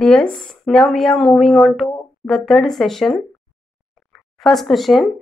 Yes, now we are moving on to the third session. First question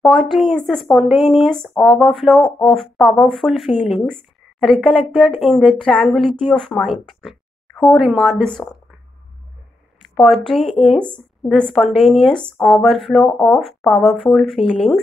Poetry is the spontaneous overflow of powerful feelings recollected in the tranquility of mind. Who remarked so? Poetry is the spontaneous overflow of powerful feelings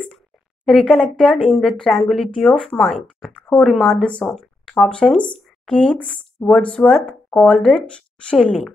recollected in the tranquility of mind. Who remarked so? Options Keats, Wordsworth, Coleridge, Shelley.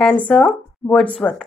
Answer Wordsworth.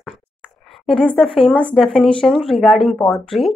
It is the famous definition regarding poetry,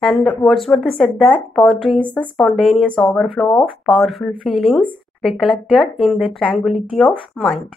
and Wordsworth said that poetry is the spontaneous overflow of powerful feelings recollected in the tranquility of mind.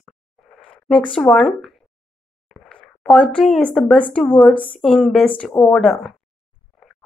Next one Poetry is the best words in best order.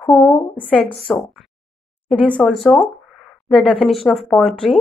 Who said so? It is also the definition of poetry.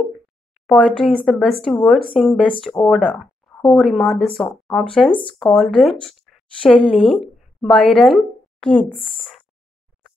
Poetry is the best words in best order. Who remarked so? Options Coleridge, Shelley, Byron, Keats.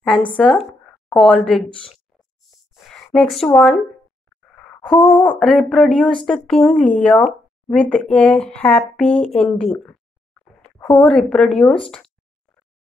Answer Coleridge. Next one. Who reproduced King Lear with a happy ending? Who reproduced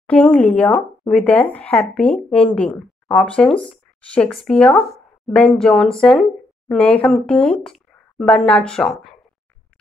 King Lear with a happy ending? Options Shakespeare, Ben Jonson, Nahum Tate, Bernard Shaw.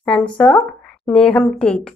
Answer Nahum Tate.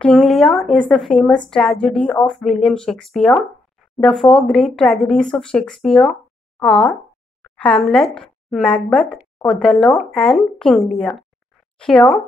King Lear is the famous tragedy of William Shakespeare. The four great tragedies of Shakespeare are Hamlet, Macbeth, Othello, and King Lear. Here,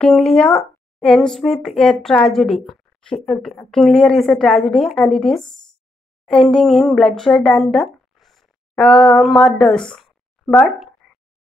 King Lear ends with a tragedy. King Lear is a tragedy and it is ending in bloodshed and uh, murders. But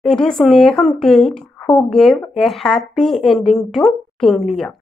it is Nahum Tate who gave a happy ending to King Lear.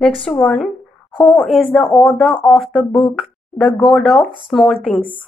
Next one, who is the author of the book The God of Small Things?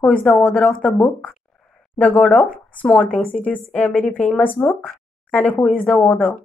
Who is the author of the book The God of Small Things? It is a very famous book. And who is the author?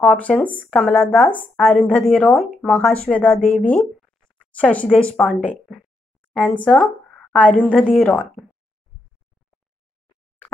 Options Kamala Das, Arundhati Roy, Mahasweta Devi, Shashi Deshpande. Answer Arundhati Roy.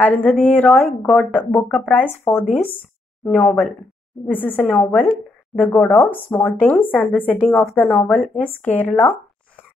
Arundhati Roy got Booker Prize for this novel. This is a novel, The God of Small Things, and the setting of the novel is Kerala.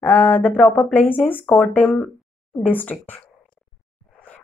Uh, the proper place is Kottayam district.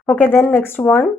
Okay, then next one.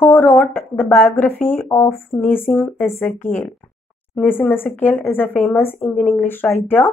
Who wrote the biography of Nissim Ezekiel? Nissim Ezekiel is a famous Indian English writer.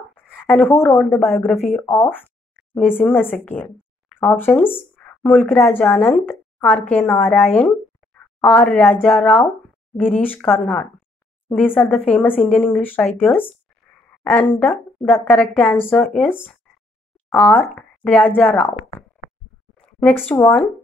And who wrote the biography of Nissim Ezekiel? Options Mulk Raj Anand, Narayan, R. Raja Rao, Girish Karnad. These are the famous Indian English writers. And the correct answer is R. Raja Rao. Next one.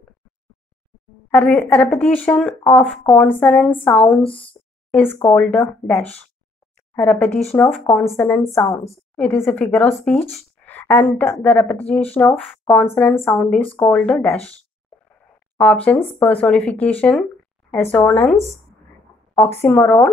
Repetition of consonant sounds is called dash. Repetition of consonant sounds. It is a figure of speech and the repetition of consonant sound is called dash. Options personification, assonance, oxymoron,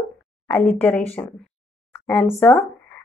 alliteration. Answer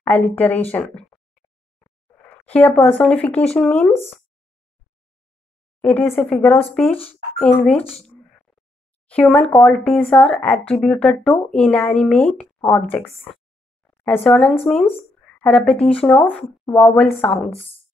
alliteration. Here personification means it is a figure of speech in which human qualities are attributed to inanimate objects. Assonance means a repetition of vowel sounds.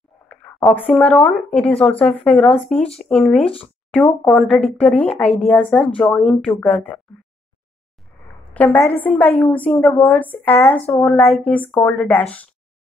Oxymoron, it is also a figure of speech in which two contradictory ideas are joined together. Comparison by using the words as or like is called a dash.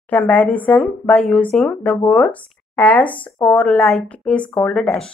Comparison by using the words as or like is called a dash.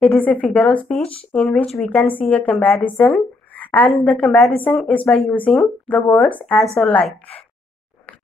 It is a figure of speech in which we can see a comparison and the comparison is by using the words as or like.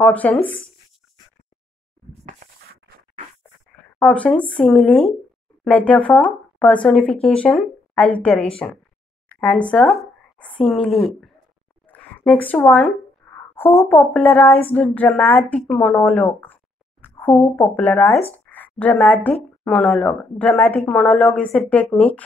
Options Options simile, metaphor, personification, alliteration. Answer simile. Next one who popularized dramatic monologue? Who popularized dramatic monologue? Dramatic monologue is a technique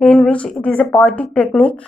in which it is a poetic technique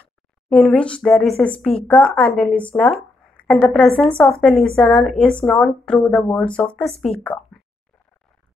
in which there is a speaker and a listener, and the presence of the listener is known through the words of the speaker.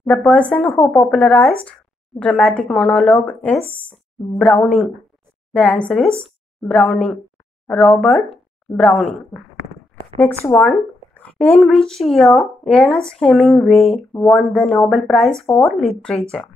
The person who popularized dramatic monologue is Browning. The answer is Browning. Robert Browning. Next one. In which year Ernest Hemingway won the Nobel Prize for Literature?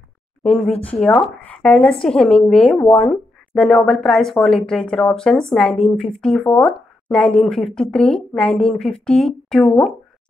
In which year Ernest Hemingway won the Nobel Prize for Literature? Options 1954, 1953, 1952,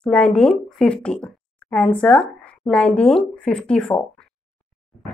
1950. Answer 1954.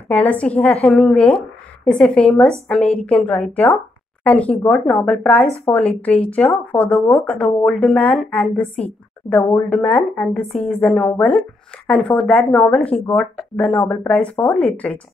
Ernest Hemingway is a famous American writer and he got Nobel Prize for Literature for the work The Old Man and the Sea. The Old Man and the Sea is the novel and for that novel he got the Nobel Prize for Literature.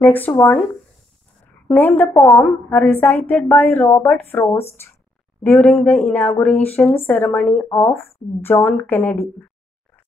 Next one. Name the poem recited by Robert Frost during the inauguration ceremony of John Kennedy.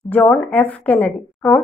John F. Kennedy. Uh,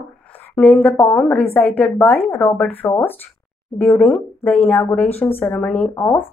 name the poem recited by Robert Frost during the inauguration ceremony of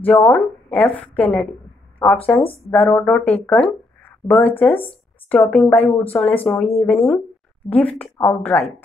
John F. Kennedy. Options The Road Not Taken, Birches, Stopping by Woods on a Snowy Evening, Gift Outright.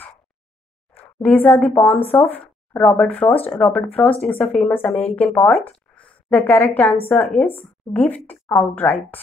These are the poems of Robert Frost. Robert Frost is a famous American poet. The correct answer is Gift Outright.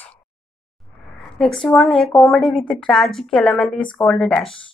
Next one, a comedy with a tragic element is called a dash.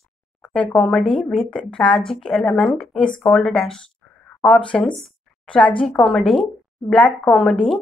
A comedy with tragic element is called dash. Options tragic comedy, black comedy,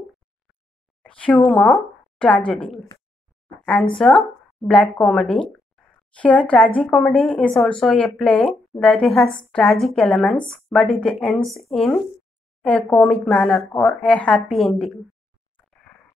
humor, tragedy. Answer black comedy. Here, tragic comedy is also a play that has tragic elements but it ends in a comic manner or a happy ending.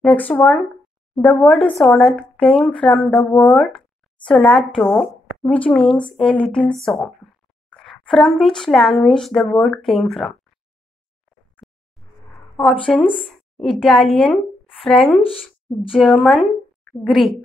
Next one, the word sonnet came from the word sonato, which means a little song. From which language the word came from? Options Italian, French, German, Greek.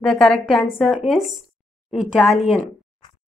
The correct answer is Italian.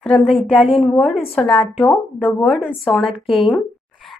From the Italian word sonato, the word sonnet came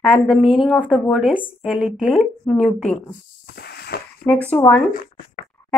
and the meaning of the word is a little new thing. Next one,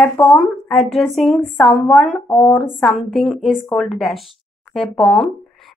a poem addressing someone or something is called dash. A poem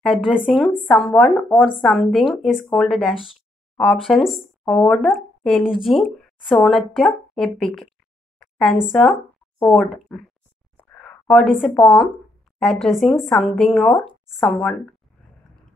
addressing someone or something is called dash. Options ode, elegy, sonnet, epic. Answer ode. Ode is a poem addressing something or someone.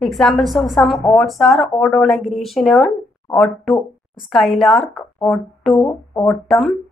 Examples of some odes are Ode on a Grecian urn, Ode to Skylark, Ode to Autumn,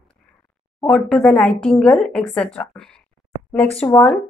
Ode to the Nightingale, etc. Next one,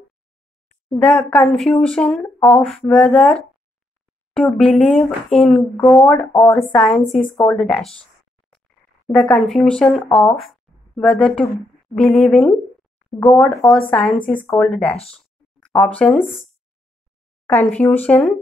the confusion of whether to believe in God or science is called dash. The confusion of whether to believe in God or science is called dash. Options confusion,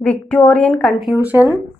Victorian confusion,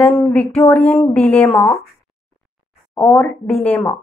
then Victorian dilemma or dilemma.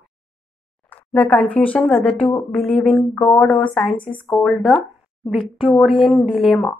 The confusion whether to believe in God or science is called the Victorian dilemma.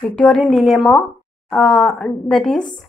Victorian dilemma uh, that is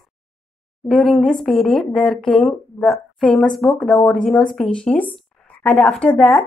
during this period there came the famous book the origin of species and after that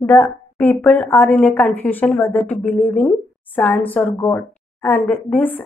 the people are in a confusion whether to believe in science or god and this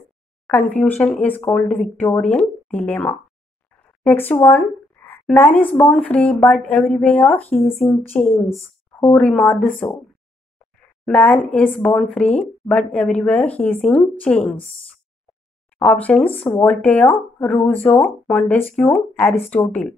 confusion is called victorian dilemma. Next one. Man is born free but everywhere he is in chains. Who remarked so? Man is born free but everywhere he is in chains. Options. Voltaire, Rousseau, Montesquieu, Aristotle.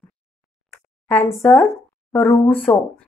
Answer. Rousseau.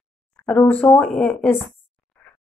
Rousseau is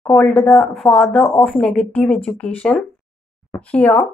called the father of negative education. Here,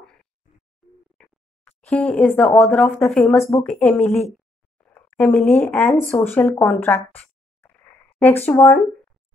he is the author of the famous book Emile. Emile and Social Contract. Next one,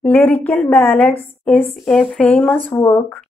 Lyrical Ballads is a famous work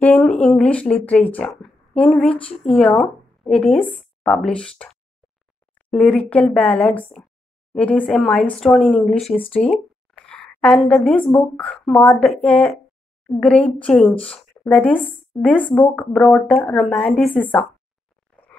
in English literature in which year it is published. Lyrical Ballads. It is a milestone in English history, and this book marked a great change. That is, this book brought romanticism.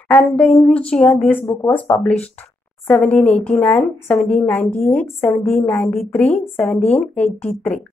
And in which year this book was published? 1789, 1798, 1793, 1783.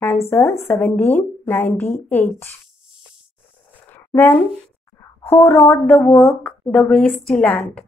Answer 1798. Then, who wrote the work The Waste Land?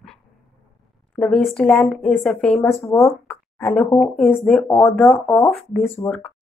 The Waste Land is a famous work, and who is the author of this work?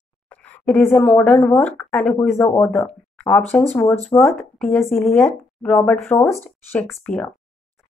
It is a modern work, and who is the author? Options Wordsworth, T.S. Eliot, Robert Frost, Shakespeare.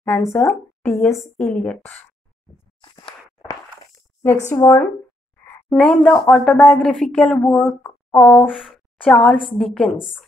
Answer T.S. Eliot. Next one. Name the autobiographical work of Charles Dickens.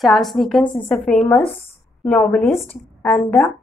Charles Dickens is a famous novelist and the,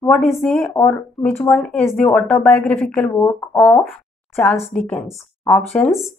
what is the or which one is the autobiographical work of Charles Dickens? Options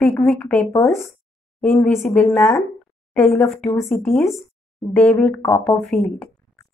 Pickwick Papers, Invisible Man, Tale of Two Cities, David Copperfield.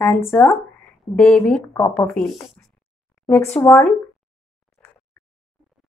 Answer David Copperfield. Next one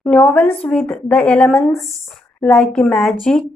Novels with the elements like magic,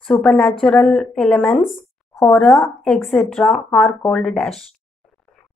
supernatural elements, horror, etc. are called dash.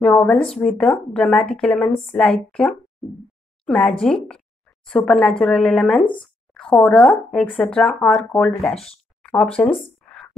Novels with dramatic elements like magic, supernatural elements, horror, etc. are called dash. Options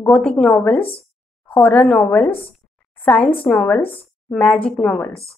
Gothic novels, horror novels, science novels, magic novels.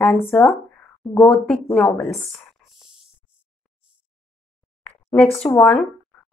Answer Gothic novels. Next one,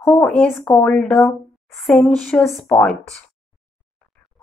who is called a sensuous poet?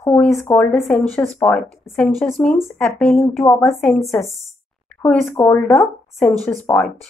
Who is called a sensuous poet? Sensuous means appealing to our senses. Who is called a sensuous poet?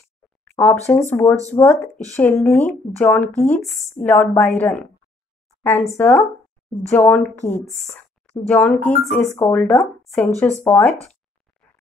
Options Wordsworth, Shelley, John Keats, Lord Byron. Answer John Keats. John Keats is called a sensuous poet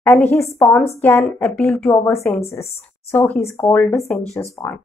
and his poems can appeal to our senses. So he is called a sensuous poet.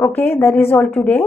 Okay, that is all today.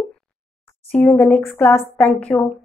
See you in the next class. Thank you.